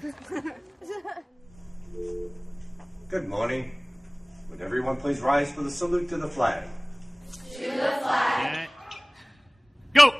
Good morning. Would everyone please rise for the salute to the flag? To the flag. Go!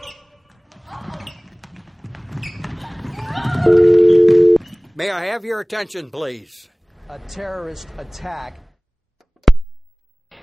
May I have your attention, please? A terrorist attack.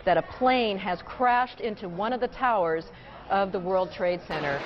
That a plane has crashed into one of the towers of the World Trade Center.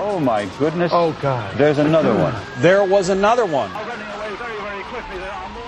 Oh my goodness. Oh, God. There's another one. There was another one. Running away very, very quickly. There are more.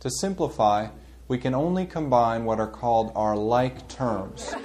To simplify, we can only combine what are called our like terms.